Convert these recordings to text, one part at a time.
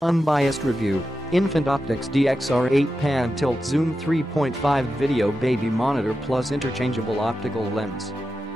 Unbiased review. Infant Optics DXR 8-pan tilt zoom 3.5 video baby monitor plus interchangeable optical lens.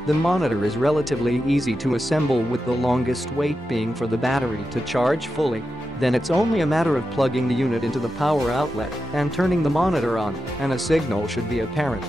The monitor is relatively easy to assemble with the longest wait being for the battery to charge fully. Then it's only a matter of plugging the unit into the power outlet and turning the monitor on and a signal should be apparent.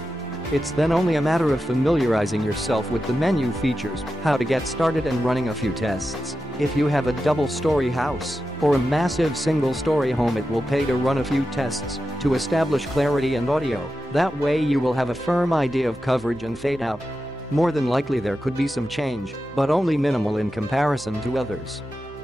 It's then only a matter of familiarizing yourself with the menu features, how to get started and running a few tests. If you have a double-story house or a massive single-story home it will pay to run a few tests to establish clarity and audio, that way you will have a firm idea of coverage and fade out. More than likely there could be some change, but only minimal in comparison to others.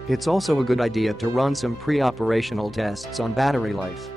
It's also a good idea to run some pre-operational tests on battery life.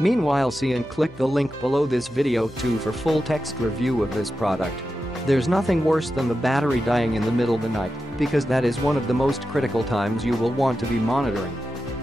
Meanwhile see and click the link below this video too for full text review of this product. There's nothing worse than the battery dying in the middle of the night because that is one of the most critical times you will want to be monitoring.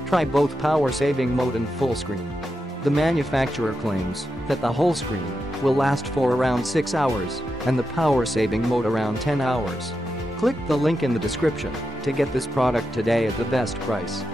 Try both power saving mode and full screen. The manufacturer claims that the whole screen will last for around 6 hours and the power saving mode around 10 hours. Click the link in the description to get this product today at the best price.